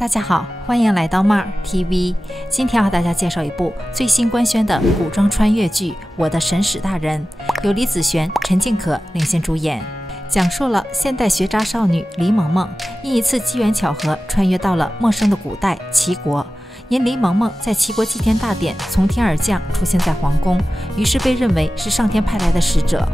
大家好，欢迎来到 Mar TV。今天要和大家介绍一部最新官宣的古装穿越剧《我的神使大人》，由李子璇、陈静可领衔主演，讲述了现代学渣少女李萌萌因一次机缘巧合穿越到了陌生的古代齐国。因李萌萌在齐国祭天大典从天而降，出现在皇宫，于是被认为是上天派来的使者。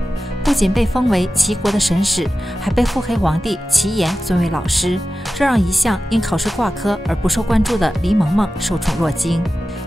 不仅被封为齐国的神使，还被腹黑皇帝齐炎尊为老师，这让一向因考试挂科而不受关注的李萌萌受宠若惊。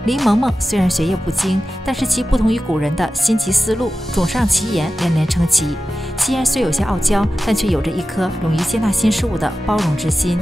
李萌萌虽然学业不精，但是其不同于古人的新奇思路，总是让齐炎连连称奇。齐炎虽有些傲娇，但却有着一颗勇于接纳新事物的包容之心。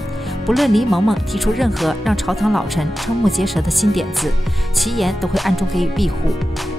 不论李萌萌提出任何让朝堂老臣瞠目结舌的新点子，齐言都会暗中给予庇护。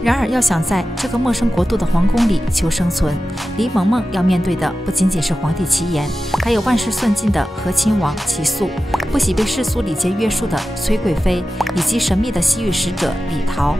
然而，要想在这个陌生国度的皇宫里求生存，李萌萌要面对的不仅仅是皇帝齐言，还有万事算尽的和亲王齐肃，不喜被世俗礼节约束的崔贵妃，以及神秘的西域使者李桃。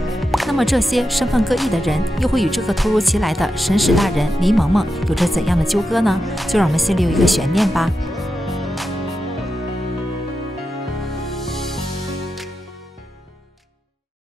那么，这些身份各异的人，又会与这个突如其来的神使大人李萌萌有着怎样的纠葛呢？就让我们心里有一个悬念吧。